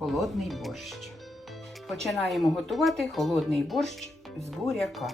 холодний борщ. Починаємо готувати холодний борщ з буряка.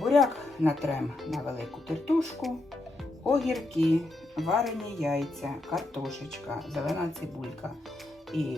Буряк натрем на велику тертушку, огірки, варені яйця, картошечка, зелена цибулька і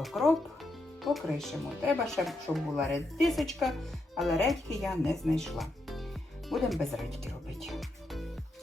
окроп покришимо. Треба ще, щоб була редисочка, але редьки я не знайшла. Будемо без редьки робити.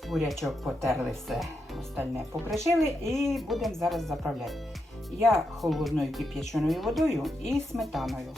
Бурячок потерли все остальне покришили і будемо зараз заправляти. Я холодною кип'яченою водою і сметаною.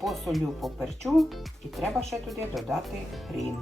Посолю, поперчу і треба ще туди додати хрін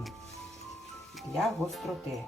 для гостроти.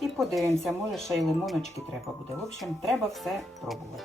І подивимося, може ще й лимоночки треба буде. В общем, треба все пробувати.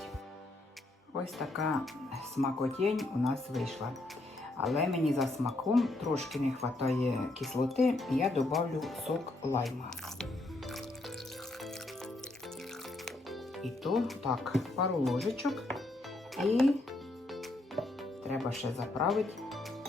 Ось така смакотінь у нас вийшла. Але мені за смаком трошки не вистачає кислоти, і я додавлю сок лайма. І то так, пару ложечок. І треба ще заправити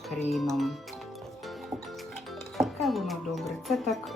хріном. Хай воно добре. Це так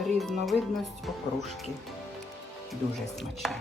е, різновидність окружки. Дуже смачне.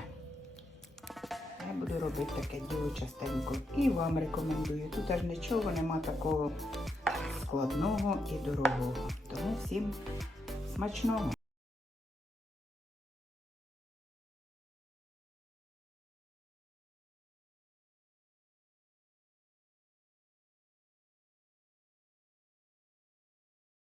Я буду робити таке діло частенько. І вам рекомендую. Тут аж нічого нема такого складного і дорогого. Тому всім смачного.